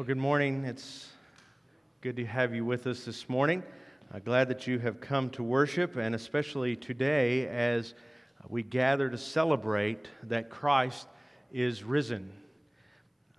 Well, good morning. It's good to have you with us this morning. Uh, glad that you have come to worship, and especially today as we gather to celebrate that Christ is risen.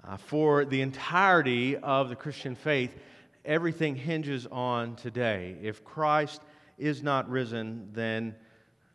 Uh, for the entirety of the Christian faith, everything hinges on today. If Christ is not risen, then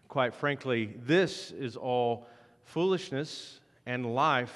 quite frankly, this is all foolishness and life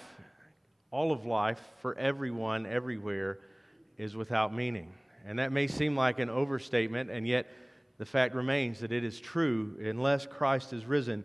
all of life for everyone, everywhere, is without meaning. And that may seem like an overstatement, and yet the fact remains that it is true. Unless Christ is risen,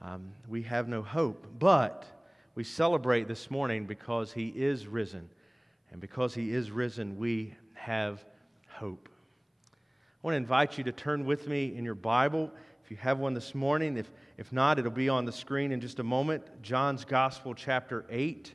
um, we have no hope. But we celebrate this morning because he is risen. And because he is risen, we have hope. I want to invite you to turn with me in your Bible. If you have one this morning, if, if not, it'll be on the screen in just a moment. John's Gospel, chapter 8.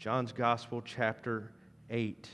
John's Gospel, chapter 8.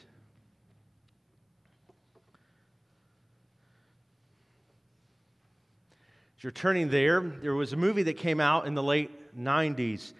As you're turning there, there was a movie that came out in the late 90s.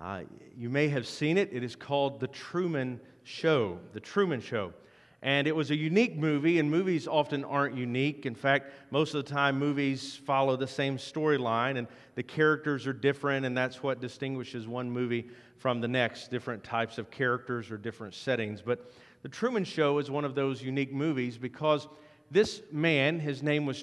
Uh, you may have seen it. It is called The Truman Show. The Truman Show. And it was a unique movie, and movies often aren't unique. In fact, most of the time, movies follow the same storyline, and the characters are different, and that's what distinguishes one movie from the next different types of characters or different settings. But The Truman Show is one of those unique movies because this man, his name was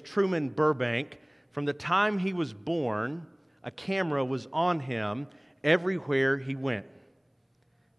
Truman Burbank, from the time he was born, a camera was on him everywhere he went.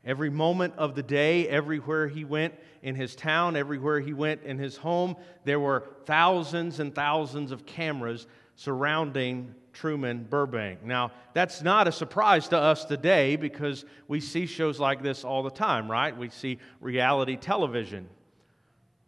Every moment of the day, everywhere he went in his town, everywhere he went in his home, there were thousands and thousands of cameras surrounding Truman Burbank. Now, that's not a surprise to us today because we see shows like this all the time, right? We see reality television.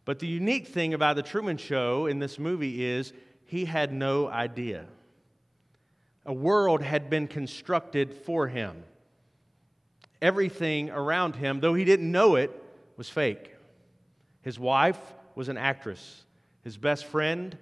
But the unique thing about the Truman Show in this movie is he had no idea. A world had been constructed for him everything around him, though he didn't know it, was fake. His wife was an actress, his best friend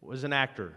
was an actor.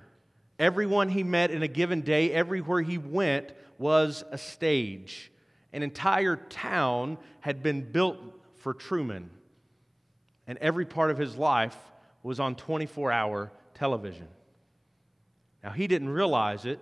Everyone he met in a given day, everywhere he went, was a stage. An entire town had been built for Truman, and every part of his life was on 24 hour television. Now, he didn't realize it,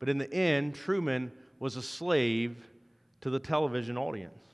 but in the end, Truman was a slave to the television audience.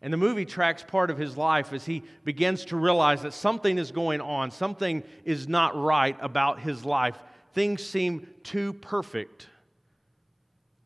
And the movie tracks part of his life as he begins to realize that something is going on, something is not right about his life. Things seem too perfect.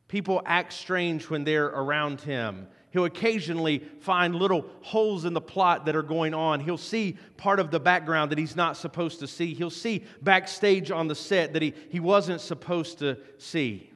People act strange when they're around him. He'll occasionally find little holes in the plot that are going on. He'll see part of the background that he's not supposed to see. He'll see backstage on the set that he, he wasn't supposed to see.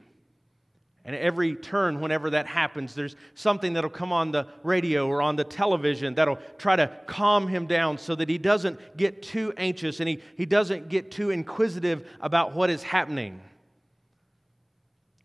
And every turn, whenever that happens, there's something that'll come on the radio or on the television that'll try to calm him down so that he doesn't get too anxious and he, he doesn't get too inquisitive about what is happening.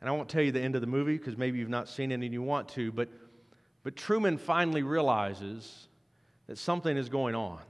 And I won't tell you the end of the movie because maybe you've not seen it and you want to, but, but Truman finally realizes that something is going on.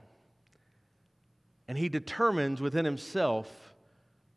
And he determines within himself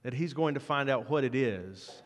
that he's going to find out what it is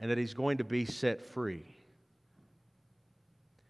and that he's going to be set free.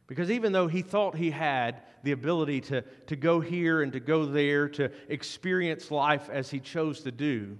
Because even though he thought he had the ability to, to go here and to go there, to experience life as he chose to do,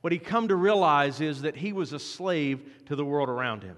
what he come to realize is that he was a slave to the world around him.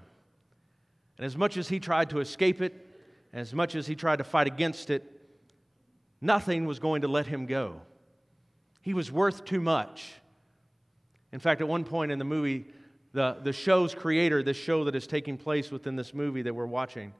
And as much as he tried to escape it, and as much as he tried to fight against it, nothing was going to let him go. He was worth too much. In fact, at one point in the movie, the, the show's creator, this show that is taking place within this movie that we're watching,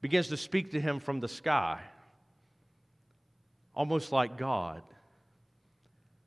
begins to speak to him from the sky, almost like God,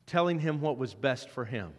telling him what was best for him.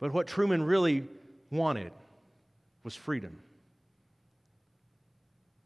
But what Truman really wanted was freedom.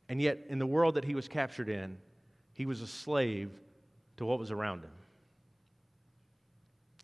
And yet, in the world that he was captured in, he was a slave to what was around him.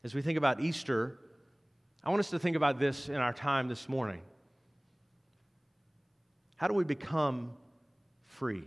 As we think about Easter, I want us to think about this in our time this morning. How do we become free?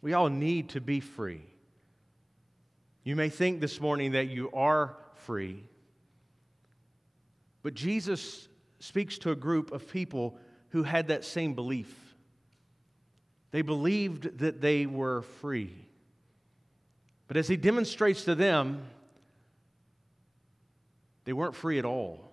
We all need to be free. You may think this morning that you are free, but Jesus speaks to a group of people who had that same belief. They believed that they were free. But as he demonstrates to them, they weren't free at all.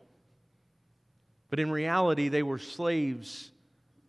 But in reality, they were slaves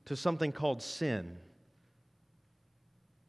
to something called sin.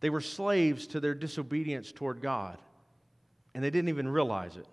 They were slaves to their disobedience toward God, and they didn't even realize it.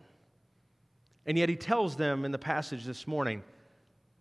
And yet, he tells them in the passage this morning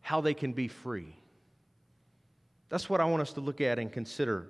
how they can be free. That's what I want us to look at and consider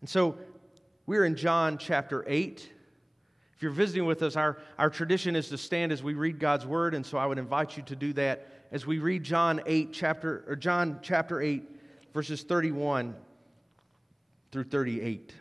and so we're in John chapter 8. If you're visiting with us, our, our tradition is to stand as we read God's word, and so I would invite you to do that as we read John 8, chapter, or John chapter 8, verses 31 through 38.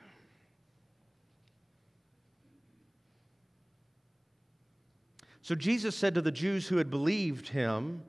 So Jesus said to the Jews who had believed him,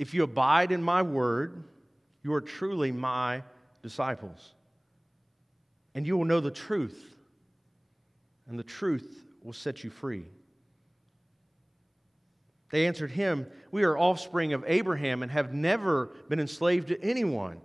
If you abide in my word, you are truly my disciples and you will know the truth, and the truth will set you free. They answered him, We are offspring of Abraham and have never been enslaved to anyone.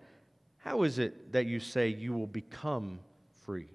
How is it that you say you will become free?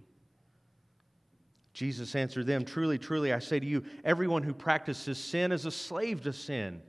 Jesus answered them, Truly, truly, I say to you, everyone who practices sin is a slave to sin.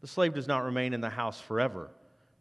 The slave does not remain in the house forever,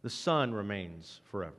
the son remains forever.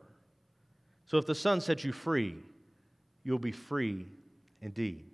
So if the son sets you free, you'll be free indeed.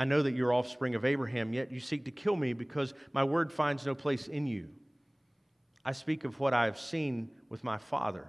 I know that you're offspring of Abraham, yet you seek to kill me because my word finds no place in you. I speak of what I have seen with my father,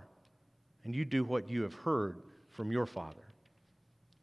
and you do what you have heard from your father.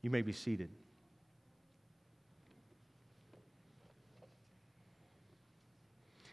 You may be seated.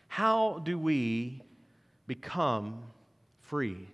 How do we become free?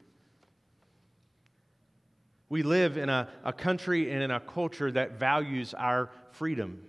We live in a, a country and in a culture that values our freedom.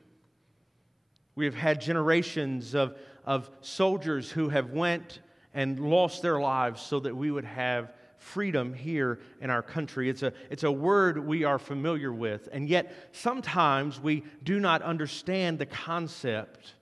We have had generations of, of soldiers who have went and lost their lives so that we would have freedom here in our country. It's a, it's a word we are familiar with, and yet sometimes we do not understand the concept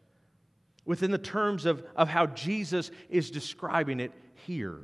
within the terms of, of how Jesus is describing it here.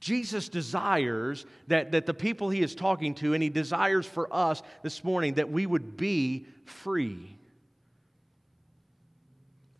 Jesus desires that, that the people he is talking to, and he desires for us this morning that we would be free.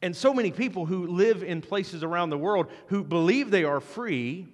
And so many people who live in places around the world who believe they are free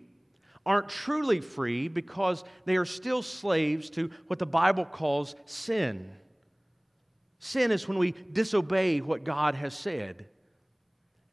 aren't truly free because they are still slaves to what the Bible calls sin. Sin is when we disobey what God has said.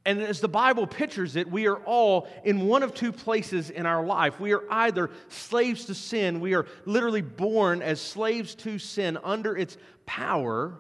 And as the Bible pictures it, we are all in one of two places in our life. We are either slaves to sin, we are literally born as slaves to sin under its power,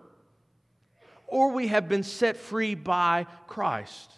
or we have been set free by Christ.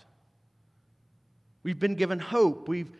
We've been given hope, we've,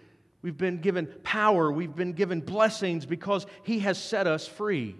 we've been given power, we've been given blessings because He has set us free.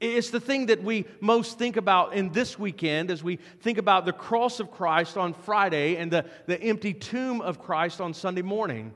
It's the thing that we most think about in this weekend as we think about the cross of Christ on Friday and the, the empty tomb of Christ on Sunday morning.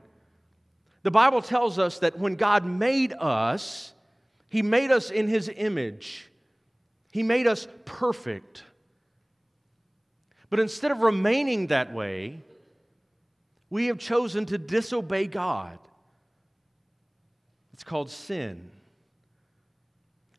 The Bible tells us that when God made us, He made us in His image, He made us perfect. But instead of remaining that way, we have chosen to disobey God. It's called sin.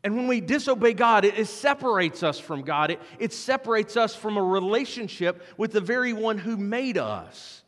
And when we disobey God, it, it separates us from God. It, it separates us from a relationship with the very one who made us.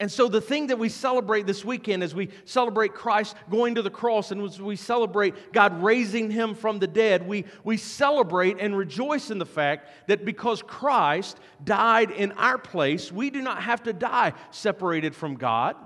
And so, the thing that we celebrate this weekend as we celebrate Christ going to the cross and as we celebrate God raising him from the dead, we, we celebrate and rejoice in the fact that because Christ died in our place, we do not have to die separated from God,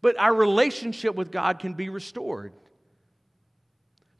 but our relationship with God can be restored.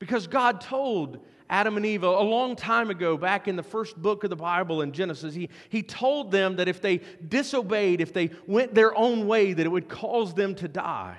Because God told Adam and Eve a long time ago, back in the first book of the Bible in Genesis, he, he told them that if they disobeyed, if they went their own way, that it would cause them to die.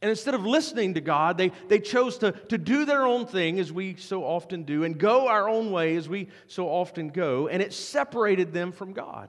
And instead of listening to God, they, they chose to, to do their own thing, as we so often do, and go our own way, as we so often go, and it separated them from God.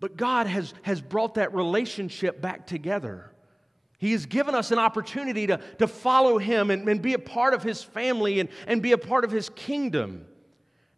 But God has, has brought that relationship back together. He has given us an opportunity to, to follow him and, and be a part of his family and, and be a part of his kingdom.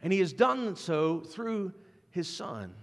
And he has done so through his son.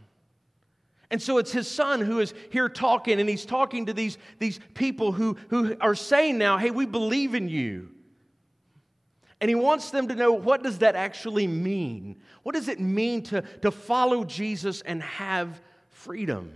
And so it's his son who is here talking, and he's talking to these, these people who, who are saying now, hey, we believe in you. And he wants them to know what does that actually mean? What does it mean to, to follow Jesus and have freedom?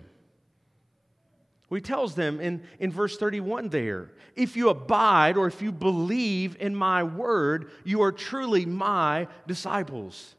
Well, he tells them in, in verse 31 there if you abide or if you believe in my word, you are truly my disciples.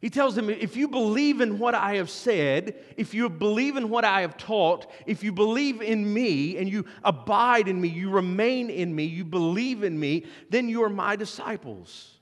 He tells them, if you believe in what I have said, if you believe in what I have taught, if you believe in me and you abide in me, you remain in me, you believe in me, then you are my disciples.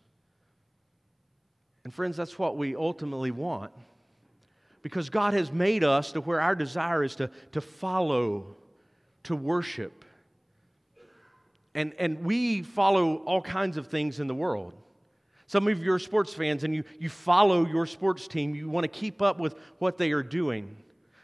And friends, that's what we ultimately want. Because God has made us to where our desire is to, to follow, to worship. And, and we follow all kinds of things in the world. Some of you are sports fans and you, you follow your sports team. You want to keep up with what they are doing.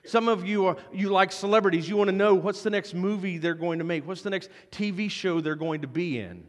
Some of you are you like celebrities. You want to know what's the next movie they're going to make, what's the next TV show they're going to be in.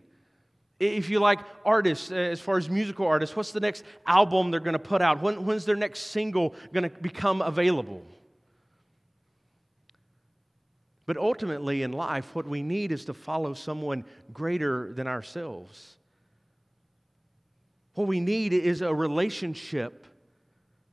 If you like artists, uh, as far as musical artists, what's the next album they're going to put out? When, when's their next single going to become available? But ultimately in life, what we need is to follow someone greater than ourselves. What we need is a relationship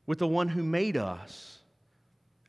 with the one who made us.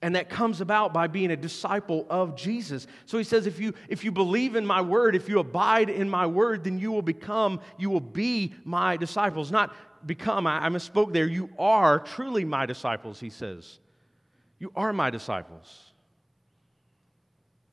And that comes about by being a disciple of Jesus. So he says, if you, if you believe in my word, if you abide in my word, then you will become, you will be my disciples. Not become, I, I misspoke there. You are truly my disciples, he says. You are my disciples.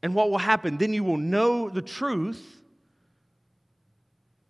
And what will happen? Then you will know the truth,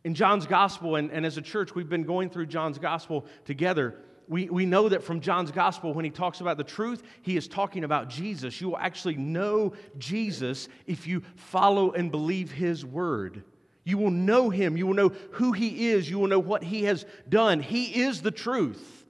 in John's gospel, and, and as a church, we've been going through John's gospel together. We, we know that from John's gospel, when he talks about the truth, he is talking about Jesus. You will actually know Jesus if you follow and believe his word. You will know him. You will know who he is. You will know what he has done. He is the truth.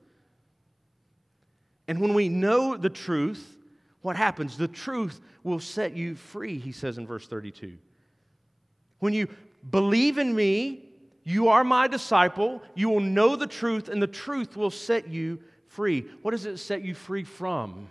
And when we know the truth, what happens? The truth will set you free, he says in verse 32. When you believe in me, you are my disciple. You will know the truth, and the truth will set you free. What does it set you free from?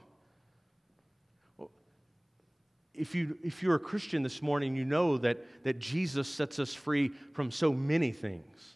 If, you, if you're a Christian this morning, you know that, that Jesus sets us free from so many things.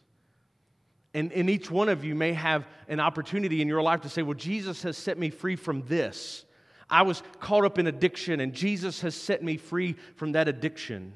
And, and each one of you may have an opportunity in your life to say, Well, Jesus has set me free from this. I was caught up in addiction, and Jesus has set me free from that addiction.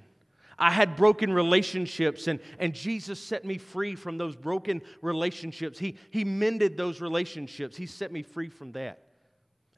I had broken relationships, and, and Jesus set me free from those broken relationships. He, he mended those relationships, He set me free from that.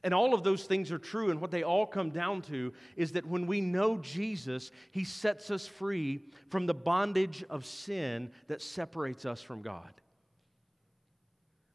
And all of those things are true, and what they all come down to is that when we know Jesus, He sets us free from the bondage of sin that separates us from God.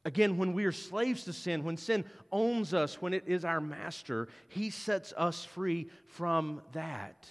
Again, when we are slaves to sin, when sin owns us, when it is our master, He sets us free from that.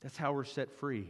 That's how we're set free.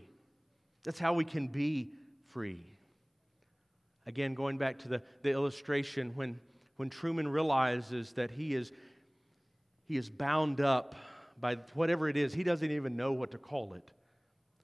That's how we can be free. Again, going back to the, the illustration, when, when Truman realizes that he is, he is bound up by whatever it is, he doesn't even know what to call it.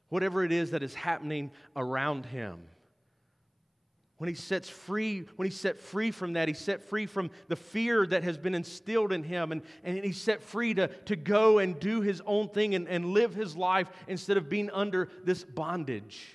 Whatever it is that is happening around him. When he sets free, when he's set free from that, he's set free from the fear that has been instilled in him, and, and he's set free to, to go and do his own thing and, and live his life instead of being under this bondage.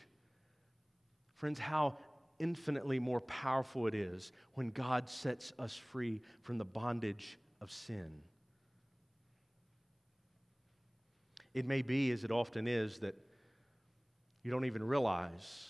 Friends, how infinitely more powerful it is when God sets us free from the bondage of sin. It may be, as it often is, that you don't even realize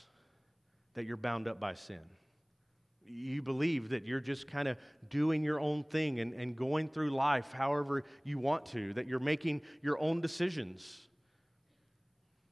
that you're bound up by sin. You believe that you're just kind of doing your own thing and, and going through life however you want to, that you're making your own decisions,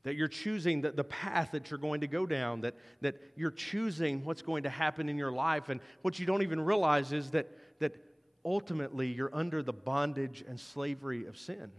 that you're choosing the, the path that you're going to go down, that, that you're choosing what's going to happen in your life. And what you don't even realize is that, that ultimately you're under the bondage and slavery of sin.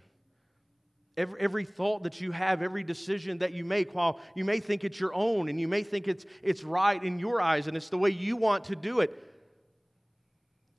Every, every thought that you have, every decision that you make, while you may think it's your own and you may think it's, it's right in your eyes and it's the way you want to do it,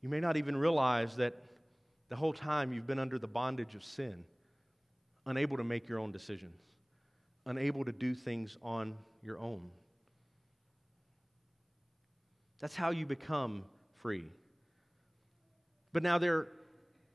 you may not even realize that the whole time you've been under the bondage of sin, unable to make your own decisions, unable to do things on your own. That's how you become free. But now there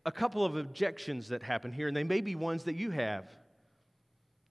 a couple of objections that happen here, and they may be ones that you have.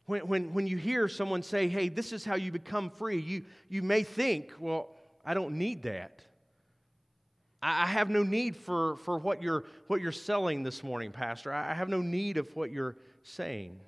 When, when, when you hear someone say, hey, this is how you become free, you, you may think, well, I don't need that. I, I have no need for, for what, you're, what you're selling this morning, Pastor. I, I have no need of what you're saying.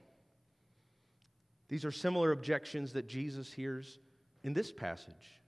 These are similar objections that Jesus hears in this passage.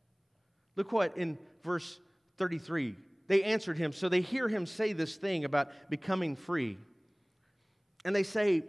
Look what in verse 33 they answered him. So they hear him say this thing about becoming free. And they say,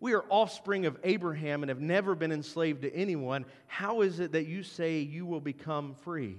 We are offspring of Abraham and have never been enslaved to anyone. How is it that you say you will become free?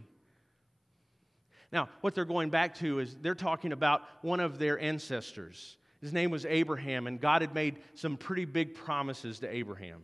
Now, what they're going back to is they're talking about one of their ancestors. His name was Abraham, and God had made some pretty big promises to Abraham.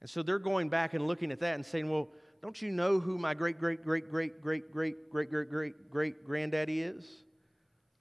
And so they're going back and looking at that and saying, Well, don't you know who my great, great, great, great, great, great, great, great, great, great granddaddy is?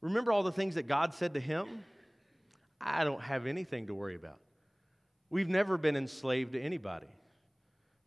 Remember all the things that God said to him? I don't have anything to worry about. We've never been enslaved to anybody.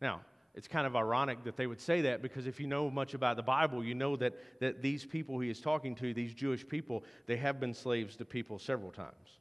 Now, it's kind of ironic that they would say that because if you know much about the Bible, you know that, that these people he is talking to, these Jewish people, they have been slaves to people several times.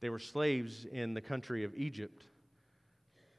They were slaves in the country of Egypt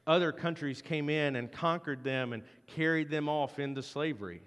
other countries came in and conquered them and carried them off into slavery.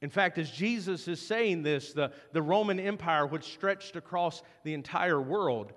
In fact, as Jesus is saying this, the, the Roman Empire, which stretched across the entire world,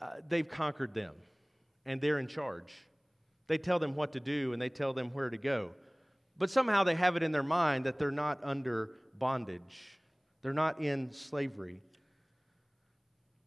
uh, they've conquered them and they're in charge. They tell them what to do and they tell them where to go. But somehow they have it in their mind that they're not under bondage, they're not in slavery.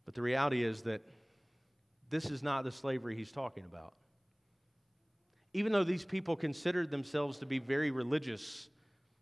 But the reality is that this is not the slavery he's talking about even though these people considered themselves to be very religious,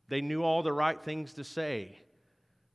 they knew all the right things to say.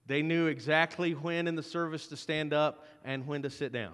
They knew exactly when in the service to stand up and when to sit down.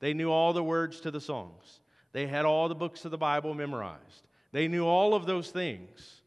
They knew all the words to the songs. They had all the books of the Bible memorized. They knew all of those things,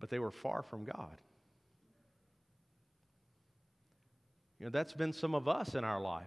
but they were far from God. You know, that's been some of us in our life.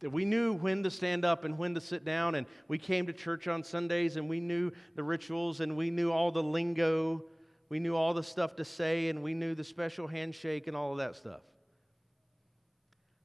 That we knew when to stand up and when to sit down, and we came to church on Sundays and we knew the rituals and we knew all the lingo. We knew all the stuff to say and we knew the special handshake and all of that stuff.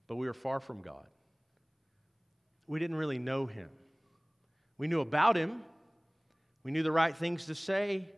But we were far from God. We didn't really know Him. We knew about Him, we knew the right things to say,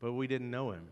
but we didn't know Him.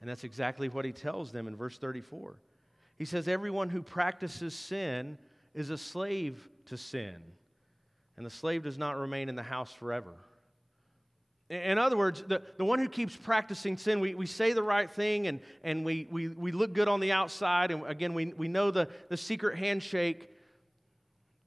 And that's exactly what He tells them in verse 34. He says, Everyone who practices sin is a slave to sin, and the slave does not remain in the house forever. In other words, the, the one who keeps practicing sin, we, we say the right thing and, and we, we, we look good on the outside, and again, we, we know the, the secret handshake.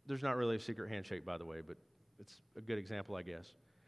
There's not really a secret handshake, by the way, but it's a good example, I guess.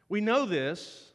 We know this,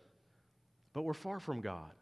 but we're far from God.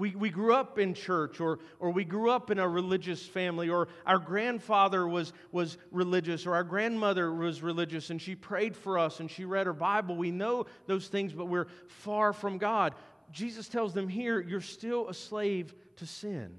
We, we grew up in church, or, or we grew up in a religious family, or our grandfather was, was religious, or our grandmother was religious, and she prayed for us and she read her Bible. We know those things, but we're far from God. Jesus tells them here, you're still a slave to sin.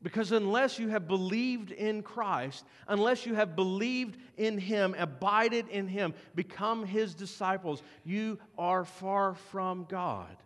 Because unless you have believed in Christ, unless you have believed in Him, abided in Him, become His disciples, you are far from God.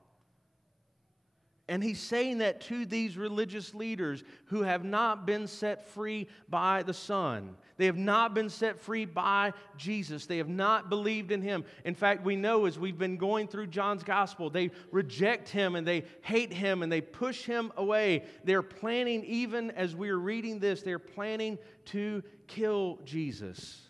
And he's saying that to these religious leaders who have not been set free by the Son. They have not been set free by Jesus. They have not believed in him. In fact, we know as we've been going through John's gospel, they reject him and they hate him and they push him away. They're planning, even as we are reading this, they're planning to kill Jesus.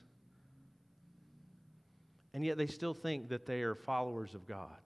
And yet they still think that they are followers of God.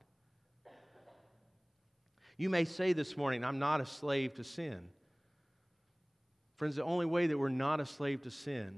You may say this morning, I'm not a slave to sin. Friends, the only way that we're not a slave to sin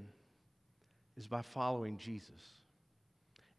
is by following Jesus.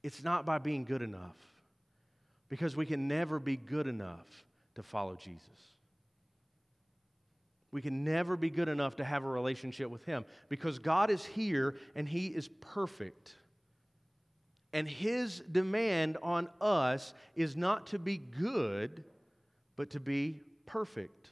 It's not by being good enough, because we can never be good enough to follow Jesus. We can never be good enough to have a relationship with Him because God is here and He is perfect. And His demand on us is not to be good, but to be perfect.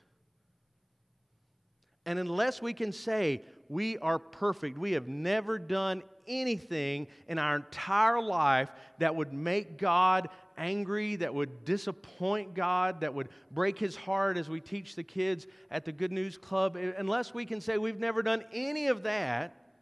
And unless we can say we are perfect, we have never done anything in our entire life that would make God angry, that would disappoint God, that would break his heart as we teach the kids at the Good News Club, unless we can say we've never done any of that,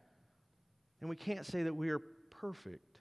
and we can't say that we are perfect.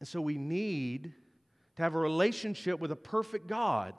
And so we need to have a relationship with a perfect God.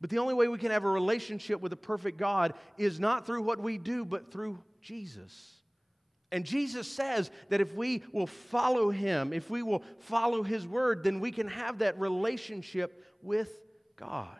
But the only way we can have a relationship with a perfect God is not through what we do, but through Jesus. And Jesus says that if we will follow him, if we will follow his word, then we can have that relationship with God.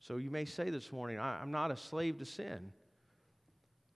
So you may say this morning, I'm not a slave to sin.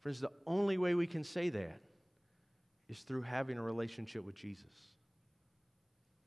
Friends, the only way we can say that is through having a relationship with Jesus.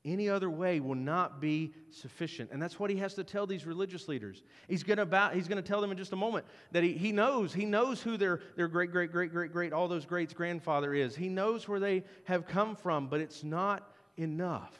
Any other way will not be sufficient. And that's what he has to tell these religious leaders. He's going to, he's to tell them in just a moment that he, he knows. He knows who their, their great, great, great, great, great, all those greats grandfather is. He knows where they have come from, but it's not enough.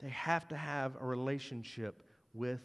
They have to have a relationship with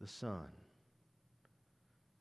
the Son.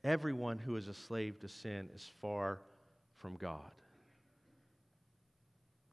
Everyone who is a slave to sin is far from God.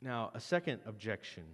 Now, a second objection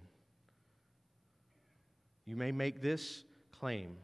you may make this claim.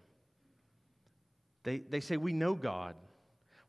They, they say, We know God.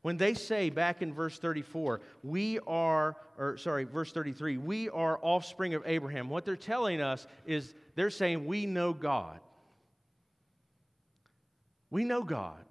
When they say back in verse 34, we are, or sorry, verse 33, we are offspring of Abraham, what they're telling us is they're saying, We know God. We know God.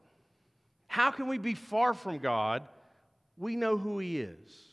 How can we be far from God? We know who He is.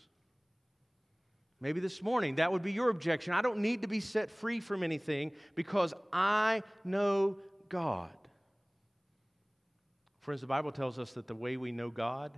Maybe this morning that would be your objection. I don't need to be set free from anything because I know God. Friends, the Bible tells us that the way we know God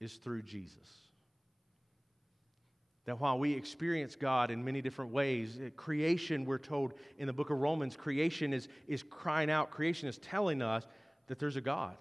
is through Jesus. That while we experience God in many different ways, creation, we're told in the book of Romans, creation is, is crying out, creation is telling us that there's a God.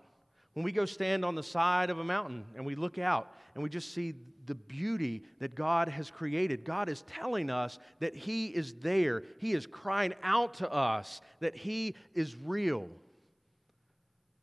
When we go stand on the side of a mountain and we look out and we just see the beauty that God has created, God is telling us that He is there. He is crying out to us that He is real.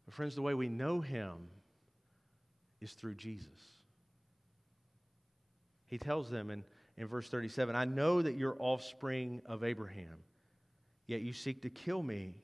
But, friends, the way we know Him is through Jesus. He tells them in, in verse 37 I know that you're offspring of Abraham, yet you seek to kill me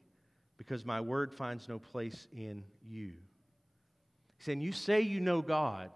because my word finds no place in you. He's saying, You say you know God.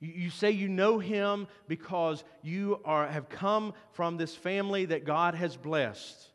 You, you say you know Him because you are, have come from this family that God has blessed.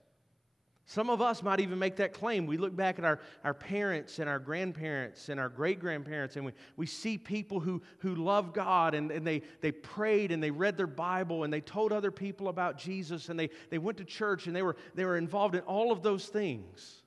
Some of us might even make that claim. We look back at our, our parents and our grandparents and our great grandparents, and we, we see people who, who love God and, and they, they prayed and they read their Bible and they told other people about Jesus and they, they went to church and they were, they were involved in all of those things.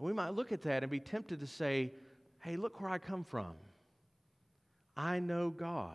And we might look at that and be tempted to say, hey, look where I come from. I know God.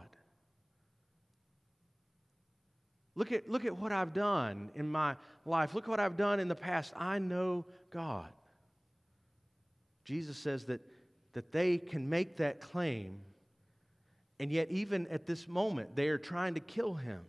Look at, look at what I've done in my life. Look at what I've done in the past. I know God. Jesus says that, that they can make that claim, and yet, even at this moment, they are trying to kill him.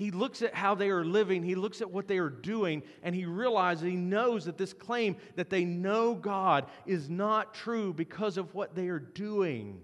He looks at how they are living, he looks at what they are doing, and he realizes, he knows that this claim that they know God is not true because of what they are doing.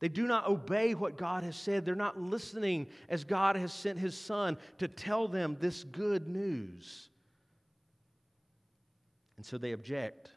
They do not obey what God has said. They're not listening as God has sent his son to tell them this good news. And so they object.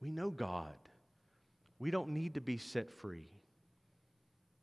We know God. We don't need to be set free.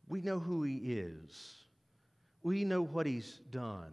We know who he is. We know what He's done.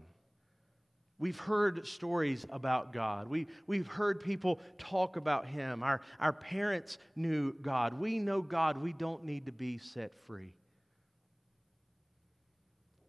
We've heard stories about God. We, we've heard people talk about Him. Our, our parents knew God. We know God. We don't need to be set free.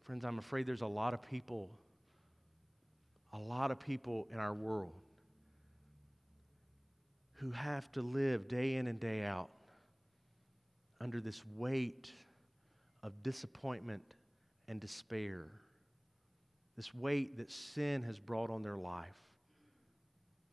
Friends, I'm afraid there's a lot of people, a lot of people in our world who have to live day in and day out under this weight of disappointment and despair, this weight that sin has brought on their life,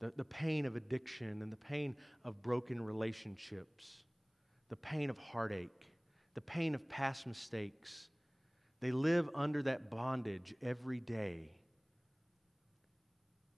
the, the pain of addiction and the pain of broken relationships, the pain of heartache, the pain of past mistakes. They live under that bondage every day.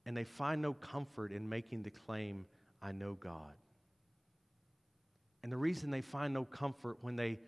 and they find no comfort in making the claim, I know God. And the reason they find no comfort when they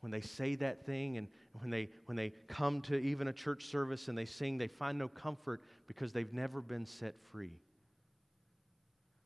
when they say that thing and when they when they come to even a church service and they sing, they find no comfort because they've never been set free.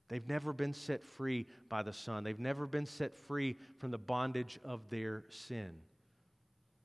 They've never been set free by the Son. They've never been set free from the bondage of their sin.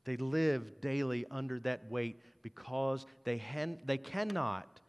They live daily under that weight because they, han- they cannot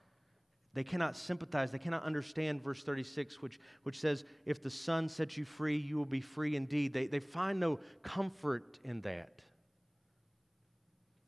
they cannot sympathize. They cannot understand verse 36, which, which says, If the Son sets you free, you will be free indeed. They, they find no comfort in that.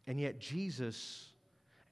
And yet, Jesus,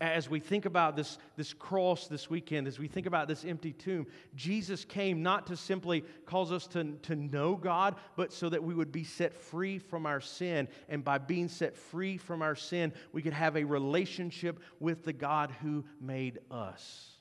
as we think about this, this cross this weekend, as we think about this empty tomb, Jesus came not to simply cause us to, to know God, but so that we would be set free from our sin. And by being set free from our sin, we could have a relationship with the God who made us.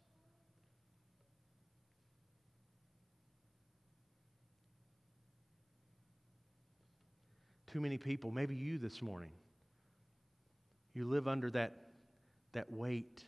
Too many people, maybe you this morning, you live under that, that weight,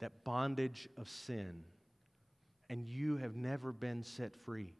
that bondage of sin, and you have never been set free.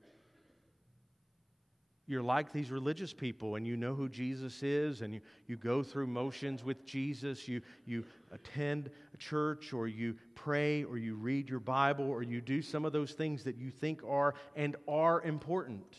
You're like these religious people, and you know who Jesus is, and you, you go through motions with Jesus. You, you attend a church, or you pray, or you read your Bible, or you do some of those things that you think are and are important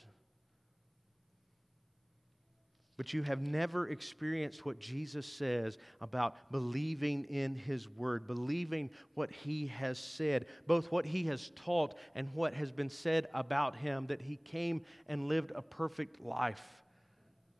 but you have never experienced what Jesus says about believing in His Word, believing what He has said, both what He has taught and what has been said about Him, that He came and lived a perfect life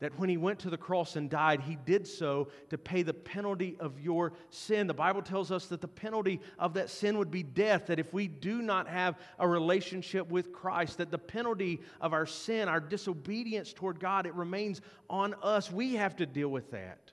that when he went to the cross and died, he did so to pay the penalty of your sin. The Bible tells us that the penalty of that sin would be death, that if we do not have a relationship with Christ, that the penalty of our sin, our disobedience toward God, it remains on us. We have to deal with that.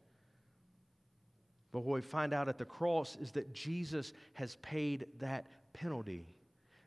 But what we find out at the cross is that Jesus has paid that penalty.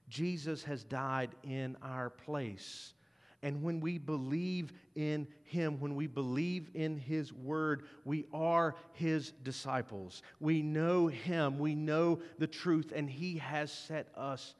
Jesus has died in our place. And when we believe in Him, when we believe in His Word, we are His disciples. We know Him, we know the truth, and He has set us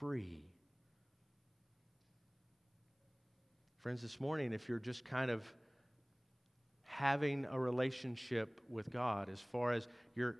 free. Friends, this morning, if you're just kind of having a relationship with God, as far as you're,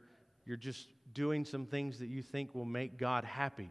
you're just doing some things that you think will make God happy,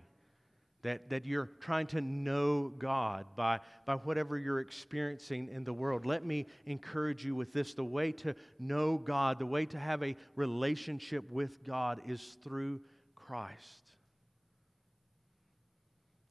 that, that you're trying to know God by, by whatever you're experiencing in the world. Let me encourage you with this. The way to know God, the way to have a relationship with God is through Christ.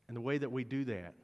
And the way that we do that,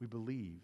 we believe.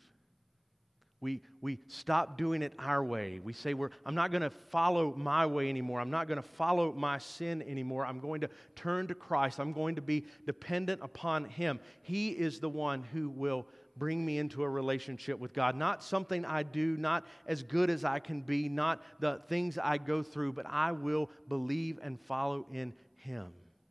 We, we stop doing it our way. We say, we're, I'm not going to follow my way anymore. I'm not going to follow my sin anymore. I'm going to turn to Christ. I'm going to be dependent upon Him. He is the one who will bring me into a relationship with God. Not something I do, not as good as I can be, not the things I go through, but I will believe and follow in Him.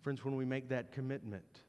Friends, when we make that commitment,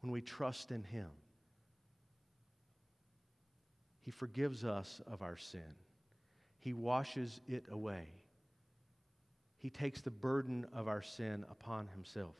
when we trust in Him, he forgives us of our sin. He washes it away. He takes the burden of our sin upon himself,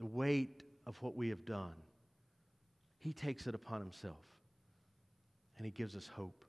the weight of what we have done. He takes it upon himself, and he gives us hope.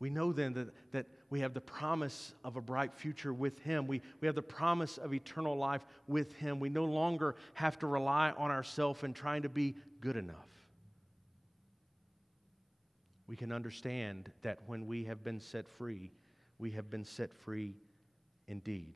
We know then that, that we have the promise of a bright future with Him. We, we have the promise of eternal life with Him. We no longer have to rely on ourselves and trying to be good enough we can understand that when we have been set free, we have been set free indeed.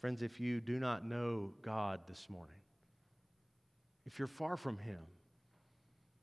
Friends, if you do not know God this morning, if you're far from Him,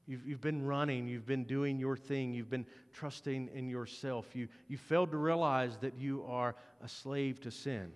You've, you've been running, you've been doing your thing, you've been trusting in yourself. You, you failed to realize that you are a slave to sin.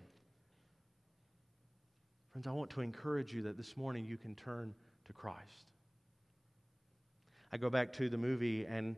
Friends, I want to encourage you that this morning you can turn to Christ. I go back to the movie and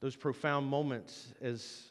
those profound moments as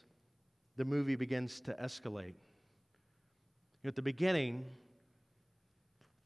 the movie begins to escalate. At the beginning,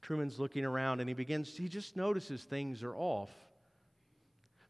Truman's looking around and he begins, he just notices things are off.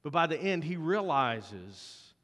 But by the end, he realizes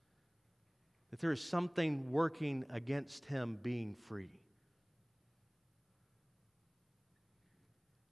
that there is something working against him being free.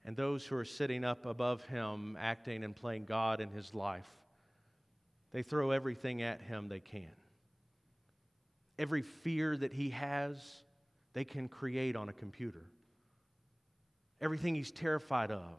And those who are sitting up above him, acting and playing God in his life, they throw everything at him they can. Every fear that he has, they can create on a computer. Everything he's terrified of,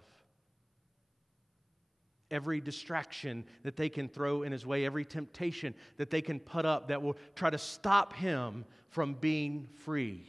every distraction that they can throw in his way, every temptation that they can put up that will try to stop him from being free.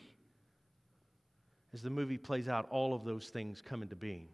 As the movie plays out, all of those things come into being.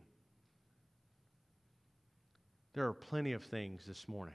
There are plenty of things this morning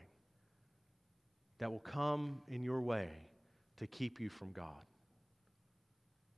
that will come in your way to keep you from God.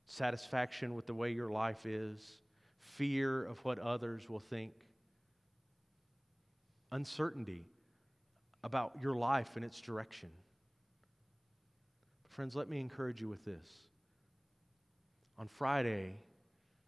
Satisfaction with the way your life is, fear of what others will think, uncertainty about your life and its direction. Friends, let me encourage you with this. On Friday,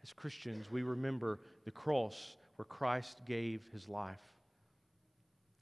as Christians, we remember the cross where Christ gave his life.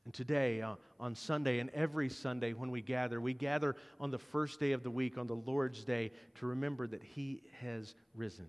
And today, uh, on Sunday, and every Sunday when we gather, we gather on the first day of the week, on the Lord's Day, to remember that He has risen.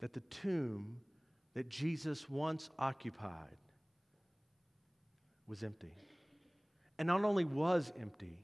That the tomb that Jesus once occupied was empty. And not only was empty,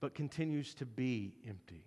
but continues to be empty.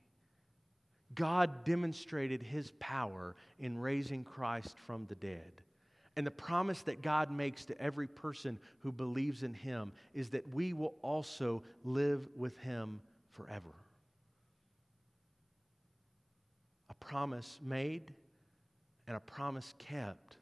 God demonstrated his power in raising Christ from the dead. And the promise that God makes to every person who believes in him is that we will also live with him forever. A promise made and a promise kept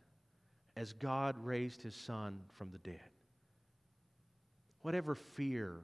as God raised his son from the dead whatever fear,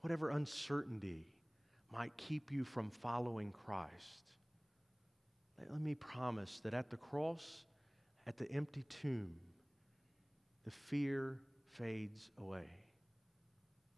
whatever uncertainty might keep you from following Christ, let me promise that at the cross, at the empty tomb, the fear fades away.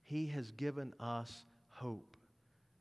He has given us hope,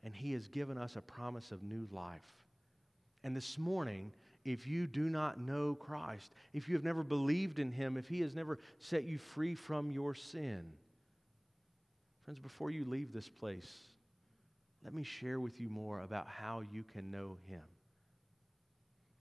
and He has given us a promise of new life. And this morning, if you do not know Christ, if you have never believed in Him, if He has never set you free from your sin. Friends, before you leave this place, let me share with you more about how you can know Him.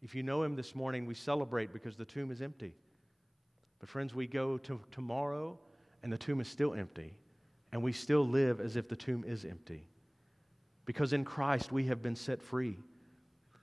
If you know Him this morning, we celebrate because the tomb is empty. But, friends, we go to tomorrow and the tomb is still empty, and we still live as if the tomb is empty. Because in Christ we have been set free.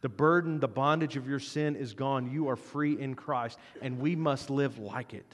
The burden, the bondage of your sin is gone. You are free in Christ, and we must live like it.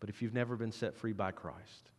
But if you've never been set free by Christ,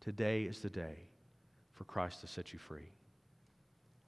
today is the day for Christ to set you free.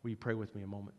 Will you pray with me a moment?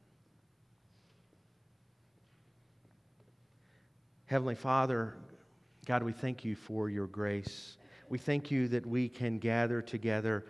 Heavenly Father, God, we thank you for your grace. We thank you that we can gather together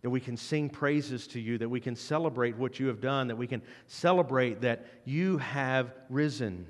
that we can sing praises to you, that we can celebrate what you have done, that we can celebrate that you have risen.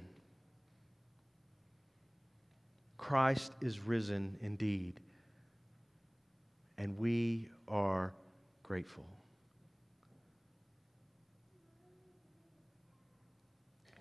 Christ is risen indeed, and we are grateful.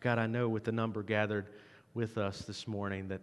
God, I know with the number gathered with us this morning that,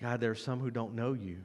God, there are some who don't know you.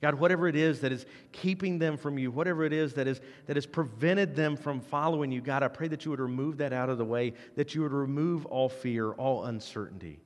God, whatever it is that is keeping them from you, whatever it is that, is that has prevented them from following you, God, I pray that you would remove that out of the way, that you would remove all fear, all uncertainty.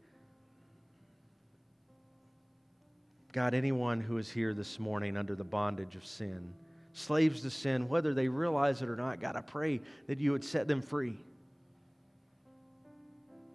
God, anyone who is here this morning under the bondage of sin, slaves to sin, whether they realize it or not, God, I pray that you would set them free,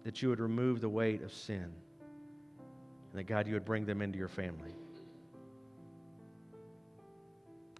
that you would remove the weight of sin, and that, God, you would bring them into your family.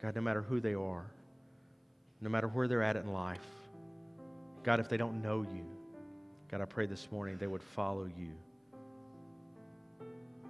God, no matter who they are, no matter where they're at in life, God, if they don't know you, God, I pray this morning they would follow you.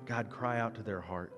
God, cry out to their heart.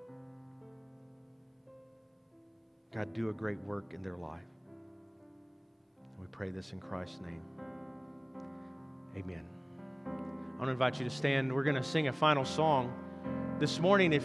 God, do a great work in their life. We pray this in Christ's name. Amen. I want to invite you to stand. We're going to sing a final song. This morning, if,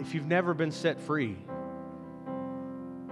if you've never been set free,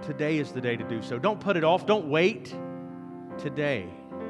Today is the day to do so. Don't put it off. Don't wait. Today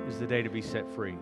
is the day to be set free.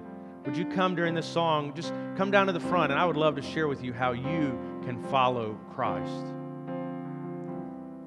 would you come during this song? Just come down to the front, and I would love to share with you how you can follow Christ.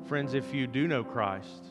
Friends, if you do know Christ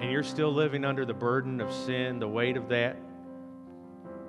and you're still living under the burden of sin, the weight of that,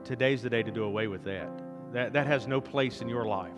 today's the day to do away with that. That, that has no place in your life.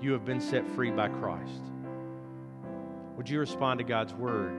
You have been set free by Christ. Would you respond to God's word?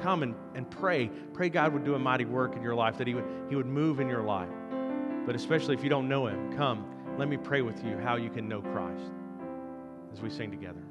Come and, and pray. Pray God would do a mighty work in your life, that he would, he would move in your life. But especially if you don't know Him, come, let me pray with you how you can know Christ as we sing together.